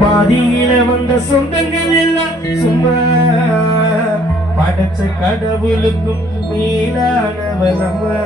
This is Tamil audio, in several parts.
பாதியில வந்த சொந்தங்கள் எல்லாம் சும்மா படைச்ச கடவுளுக்கும் மேலானவனம்மா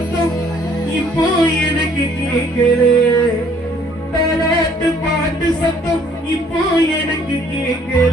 சத்தம் இப்போ எனக்கு கேட்குது தாலாட்டு பாட்டு சத்தம் இப்போ எனக்கு கேட்குது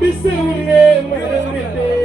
குடிசை உள்ளே மறந்துட்டேன்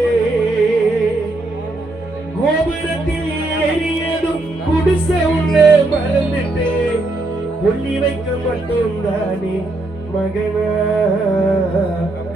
கோபுரத்தில் ஏறியதும் குடிசை உள்ளே மறந்துட்டேன் கொல்லி வைக்க மட்டும் தானே மகனா?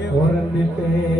பிறந்துட்டேன்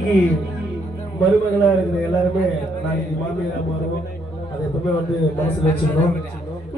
இன்னைக்கு மருமகளா இருக்கிற எல்லாருமே நாளைக்கு மாமியாரா மாறுவோம். அதை எப்பவுமே வந்து மனசுல வச்சுக்கணும்.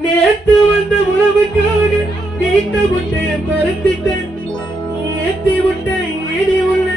நேத்து வந்த உணவுக்காக நீட்ட முட்டைய பருத்திட்டேன். ஏத்தி விட்டேன் ஏடி உள்ள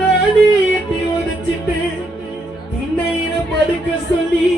நானே ஏத்தி உதச்சிட்டேன் திண்ணையில படுக்க சொல்லி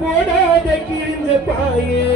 போடாத கிழிஞ்ச பாயே.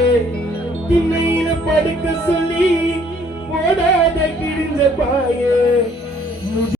திண்ணையில படுக்க சொல்லி போடாத கிழிஞ்ச பாயே.